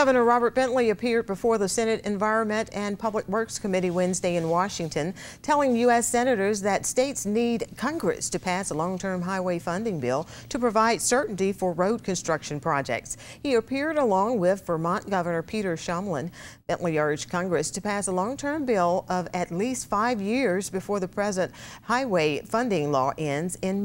Governor Robert Bentley appeared before the Senate Environment and Public Works Committee Wednesday in Washington, telling U.S. senators that states need Congress to pass a long-term highway funding bill to provide certainty for road construction projects. He appeared along with Vermont Governor Peter Shumlin. Bentley urged Congress to pass a long-term bill of at least five years before the present highway funding law ends in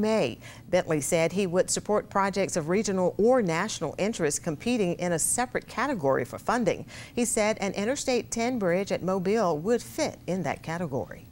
May. Bentley said he would support projects of regional or national interest competing in a separate category category for funding. He said an Interstate 10 bridge at Mobile would fit in that category.